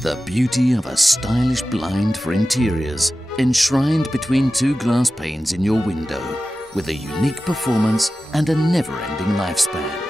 The beauty of a stylish blind for interiors, enshrined between two glass panes in your window, with a unique performance and a never-ending lifespan.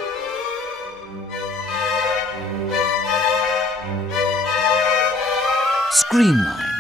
Screenline,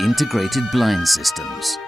integrated blind systems.